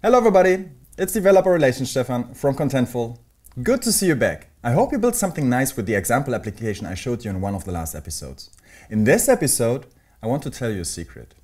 Hello everybody, it's Developer Relations Stefan from Contentful. Good to see you back. I hope you built something nice with the example application I showed you in one of the last episodes. In this episode, I want to tell you a secret.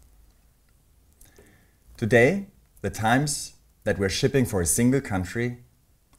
Today, the times that we're shipping for a single country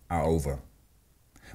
are over.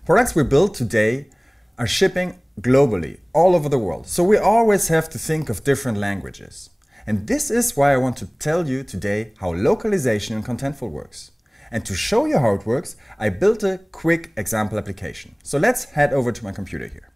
Products we build today are shipping globally, all over the world, so we always have to think of different languages. And this is why I want to tell you today how localization in Contentful works. And to show you how it works, I built a quick example application. So let's head over to my computer here.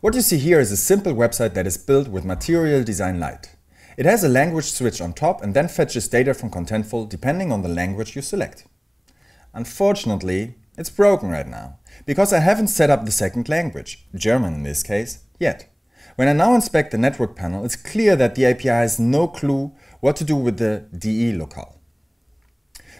What you see here is a simple website that is built with Material Design Lite. It has a language switch on top and then fetches data from Contentful depending on the language you select. Unfortunately, it's broken right now, because I haven't set up the second language, German in this case, yet. When I now inspect the network panel, it's clear that the API has no clue what to do with the DE locale.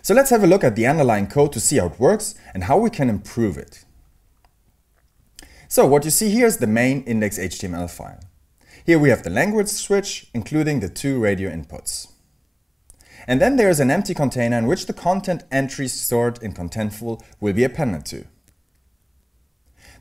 So let's have a look at the underlying code to see how it works and how we can improve it. So what you see here is the main index.html file. Here we have the language switch, including the two radio inputs. And then there is an empty container in which the content entries stored in Contentful will be appended to.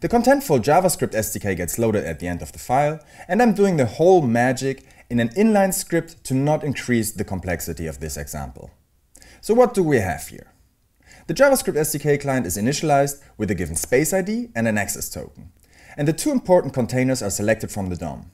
The Contentful JavaScript SDK gets loaded at the end of the file, and I'm doing the whole magic in an inline script to not increase the complexity of this example. So what do we have here? The JavaScript SDK client is initialized with a given space ID and an access token. And the two important containers are selected from the DOM.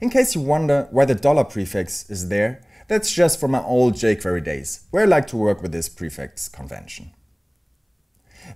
In case you wonder why the dollar prefix is there, that's just from my old jQuery days, where I like to work with this prefix convention.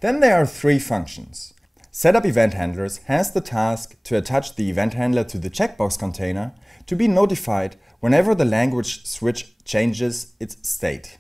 Then there are three functions. Setup event handlers has the task to attach the event handler to the checkbox container to be notified whenever the language switch changes its state.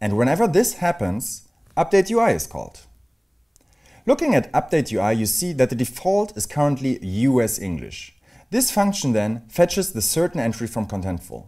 And whenever this happens, Update UI is called. Looking at Update UI, you see that the default is currently US English. This function then fetches the certain entry from Contentful.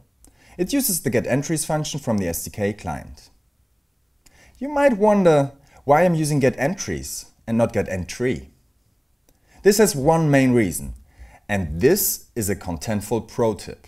It uses the getEntries function from the SDK client. You might wonder why I'm using getEntries and not getEntry. This has one main reason, and this is a Contentful pro tip.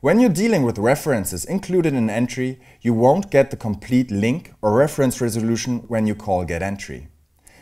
When you're dealing with references included in entry, you won't get the complete link or reference resolution when you call getEntry.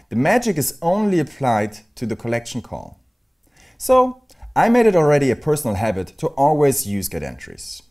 The magic is only applied to the collection call. So, I made it already a personal habit to always use getEntries.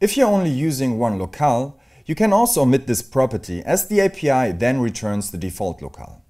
If you're only using one locale, you can also omit this property as the API then returns the default locale.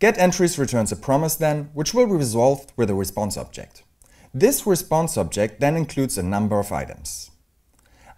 GetEntries returns a promise then, which will be resolved with a response object. This response object then includes a number of items.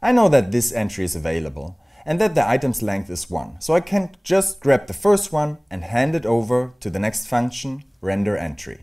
I know that this entry is available and that the item's length is 1, so I can just grab the first one and hand it over to the next function, renderEntry.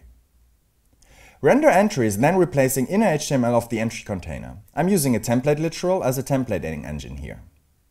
RenderEntry is then replacing inner HTML of the entry container. I'm using a template literal as a templating engine here.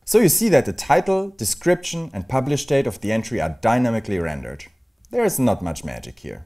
So you see that the title, description and publish date of the entry are dynamically rendered. There is not much magic here.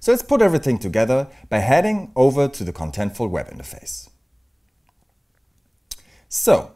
So let's put everything together by heading over to the Contentful web interface. So,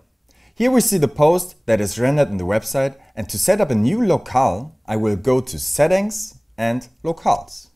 here we see the post that is rendered in the website and to set up a new locale, I will go to Settings and Locales.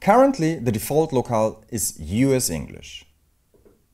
Currently, the default locale is US English.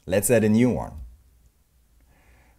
Let's add a new one.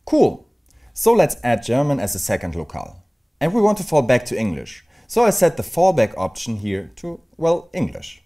Cool. So let's add German as a second locale. And we want to fall back to English. So I set the fallback option here to, well, English.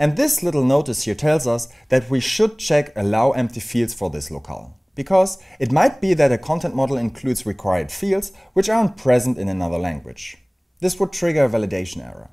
And this little notice here tells us that we should check allow empty fields for this locale. Because it might be that a content model includes required fields which aren't present in another language. This would trigger a validation error.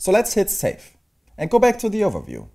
So let's hit save and go back to the overview.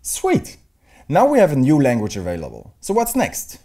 Sweet! Now we have a new language available. So what's next?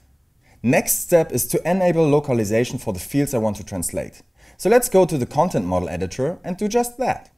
Next step is to enable localization for the fields I want to translate. So let's go to the content model editor and do just that.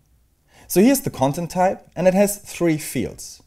So here's the content type and it has three fields.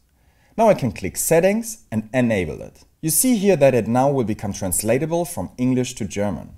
Now I can click settings and enable it. You see here that it now will become translatable from English to German.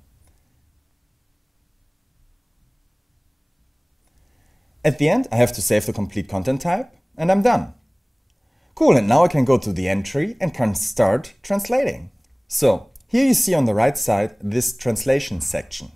At the end, I have to save the complete content type and I'm done. Cool, and now I can go to the entry and can start translating. So here you see on the right side this translation section.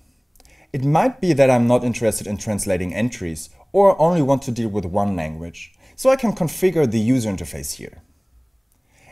It might be that I'm not interested in translating entries or only want to deal with one language, so I can configure the user interface here.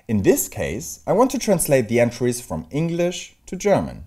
In this case, I want to translate the entries from English to German.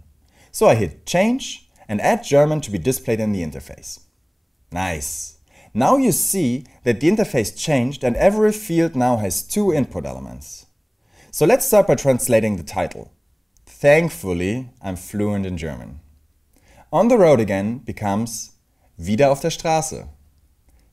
So I hit change and add German to be displayed in the interface. Nice. Now you see that the interface changed and every field now has two input elements. So let's start by translating the title. Thankfully, I'm fluent in German. On the road again becomes Wieder auf der Straße.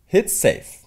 Hit save.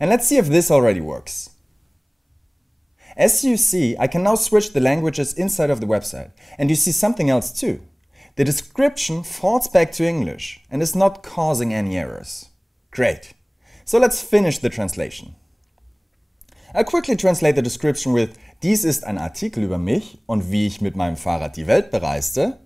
And let's see if this already works. As you see, I can now switch the languages inside of the website. And you see something else too. The description falls back to English and is not causing any errors. Great. So let's finish the translation. I'll quickly translate the description with Dies ist ein Artikel über mich und wie ich mit meinem Fahrrad die Welt bereiste.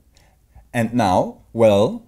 And now, well,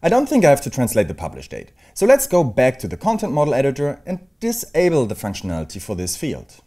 I don't think I have to translate the publish date. So let's go back to the content model editor and disable the functionality for this field.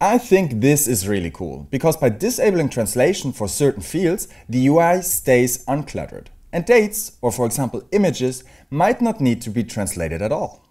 I think this is really cool, because by disabling translation for certain fields, the UI stays uncluttered, and dates, or for example images, might not need to be translated at all.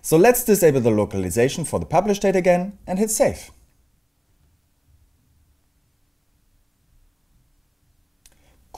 So let's disable the localization for the publish date again and hit save.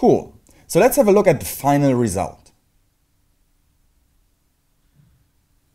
Cool. So let's have a look at the final result.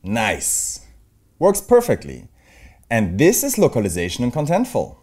Nice. Works perfectly. And this is localization in Contentful.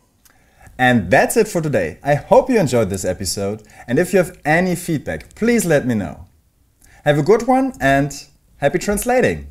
And that's it for today. I hope you enjoyed this episode. And if you have any feedback, please let me know. Have a good one and happy translating!